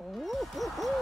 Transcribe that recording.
Ooh, hoo, hoo.